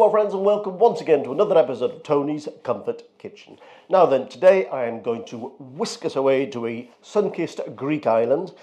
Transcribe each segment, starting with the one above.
Hello friends and welcome once again to another episode of Tony's Comfort Kitchen. Now then, today I am going to whisk us away to a sun-kissed Greek island.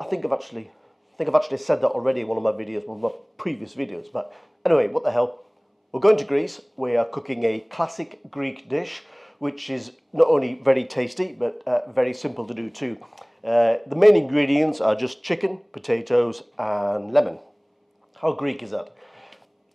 I think I've actually I think I've actually said that already in one of my videos, one of my previous videos, but anyway, what the hell. We're going to Greece. We are cooking a classic Greek dish, which is not only very tasty, but uh, very simple to do too. Uh, the main ingredients are just chicken, potatoes, and lemon. How Greek is that?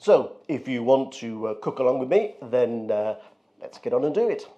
So, if you want to uh, cook along with me, then uh, let's get on and do it.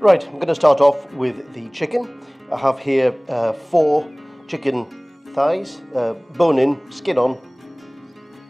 Right, I'm going to start off with the chicken. I have here uh, four chicken thighs, uh, bone in, skin on.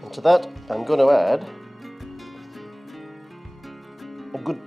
And to that, I'm going to add a good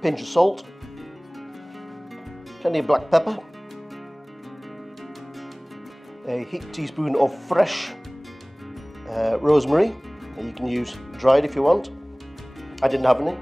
pinch of salt, plenty of black pepper, a heaped teaspoon of fresh uh, rosemary, you can use dried if you want. I didn't have any.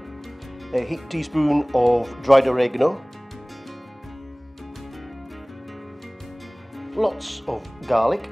A heaped teaspoon of dried oregano. Lots of garlic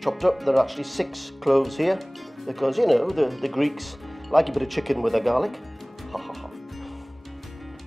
chopped up. There are actually six cloves here because you know the, the Greeks like a bit of chicken with their garlic.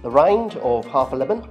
The rind of half a lemon.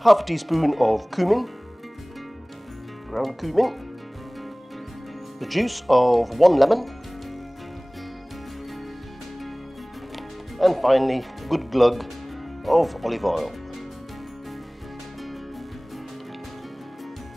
Half a teaspoon of cumin, ground cumin the juice of one lemon, and finally a good glug of olive oil.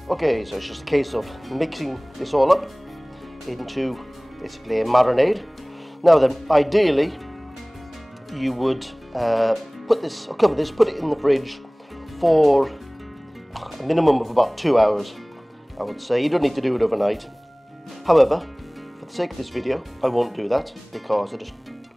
Okay, so it's just a case of mixing this all up into basically a marinade. Now then, ideally, you would uh, put this, or cover this, put it in the fridge for a minimum of about two hours, I would say. You don't need to do it overnight. However, for the sake of this video, I won't do that because I just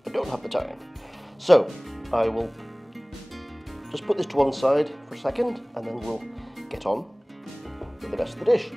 I don't have the time. So I will just put this to one side for a second and then we'll get on with the rest of the dish.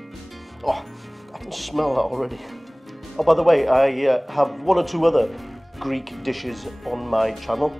Oh, I can smell that already. Oh, by the way, I uh, have one or two other Greek dishes on my channel.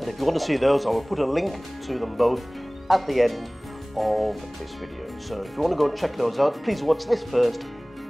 And if you want to see those, I will put a link to them both at the end of this video. So if you want to go and check those out, please watch this first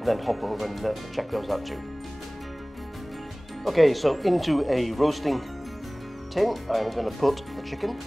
then hop over and uh, check those out too. Okay, so into a roasting tin, I'm going to put the chicken,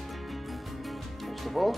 first of all,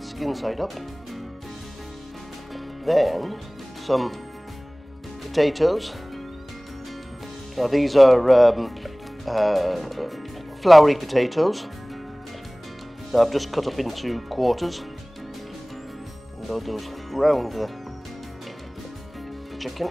skin side up, then some potatoes. Now these are um, uh, floury potatoes that I've just cut up into quarters. Load those round the chicken.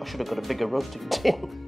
I should have got a bigger roasting tin.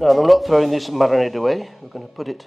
now I'm not throwing this marinade away. We're going to put it,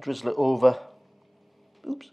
drizzle it over, oops,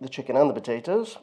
the chicken and the potatoes.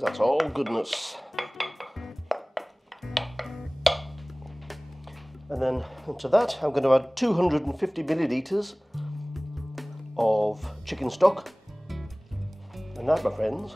That's all goodness. And then to that, I'm going to add 250 millilitres of chicken stock. And that, my friends,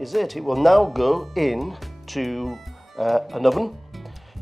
is it. It will now go in to uh, an oven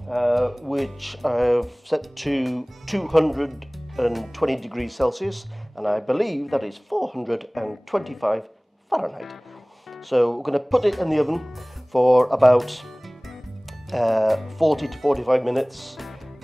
uh, which I've set to 220 degrees Celsius and I believe that is 425 Fahrenheit. So we're going to put it in the oven for about uh, 40 to 45 minutes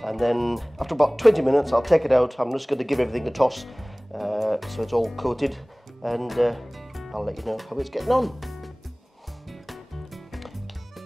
and then after about 20 minutes I'll take it out. I'm just going to give everything a toss uh, so it's all coated and uh, I'll let you know how it's getting on.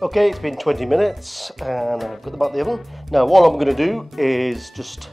Okay, it's been 20 minutes and I've got them out the oven. Now what I'm going to do is just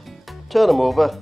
turn them over,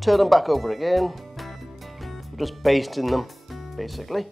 turn them back over again. We're just basting them basically.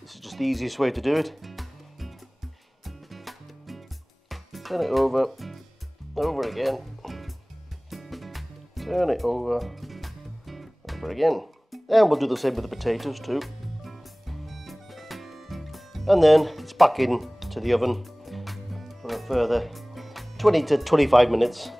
This is just the easiest way to do it. Turn it over, over again. Turn it over, over again. And we'll do the same with the potatoes too. And then it's back in to the oven for a further 20 to 25 minutes.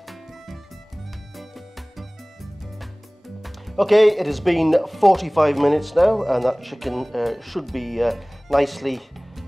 Okay, it has been 45 minutes now and that chicken uh, should be uh, nicely,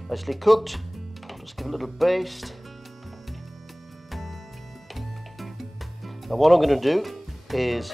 nicely cooked. I'll just give a little baste. Now what I'm going to do is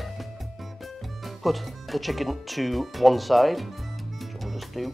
put the chicken to one side, which we'll just do.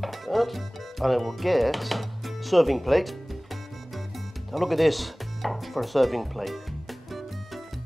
That and I will get a serving plate. Now look at this for a serving plate.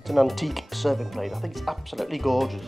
It's an antique serving plate. I think it's absolutely gorgeous.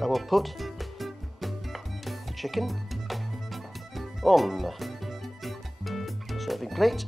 I will put the chicken on the serving plate.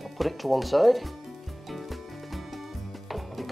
I'll put it to one side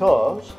because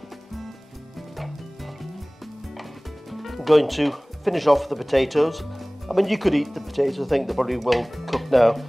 I'm going to finish off the potatoes. I mean, you could eat the potatoes, I think they're probably well cooked now.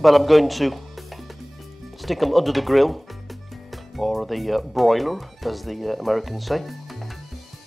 But I'm going to stick them under the grill or the uh, broiler, as the uh, Americans say,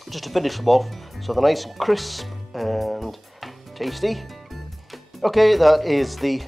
just to finish them off so they're nice and crisp and tasty. Okay, that is the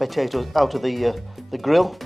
potatoes out of the, uh, the grill.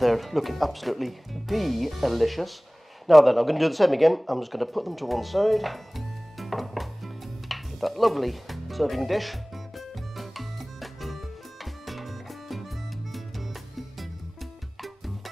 They're looking absolutely delicious. Now then, I'm going to do the same again. I'm just going to put them to one side. Get that lovely serving dish.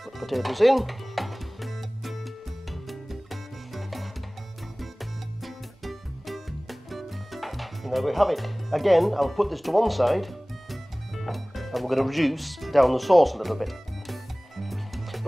Put the potatoes in. And there we have it. Again, I'll put this to one side and we're going to reduce down the sauce a little bit.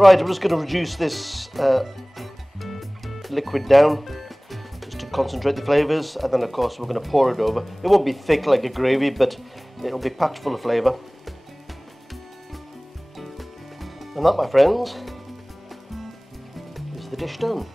Right, I'm just going to reduce this uh, liquid down just to concentrate the flavours and then of course we're going to pour it over. It won't be thick like a gravy but it'll be packed full of flavour. And that my friends is the dish done.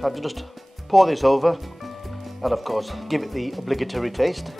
Time to just pour this over and of course give it the obligatory taste.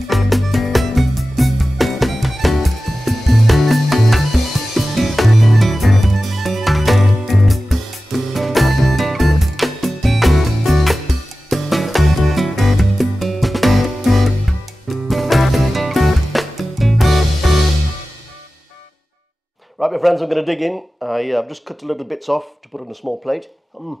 Right, my friends, I'm going to dig in. I, have just cut a little bits off to put on a small plate. Mm.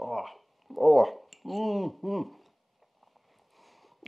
Oh, oh, mm, mm.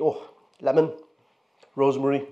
oh, lemon, rosemary.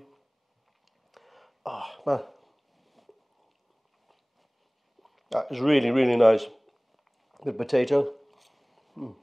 Oh, man. That is really, really nice. With potato. Mm.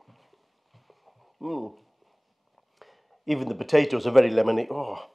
Mm. Even the potatoes are very lemony. Oh,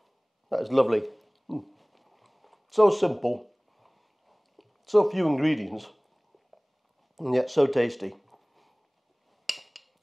that is lovely. So simple, so few ingredients, and yet so tasty.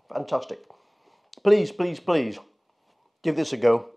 Fantastic. Please, please, please give this a go.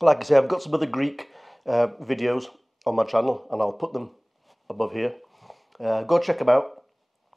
Like I say, I've got some other Greek uh, videos on my channel and I'll put them above here. Uh, go check them out,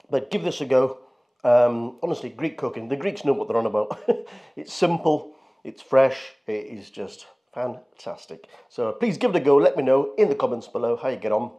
but give this a go. Um, honestly, Greek cooking, the Greeks know what they're on about. it's simple, it's fresh, it is just fantastic. So please give it a go. Let me know in the comments below how you get on.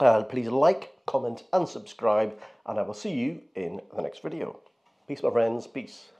And please like, comment and subscribe. And I will see you in the next video. Peace, my friends. Peace.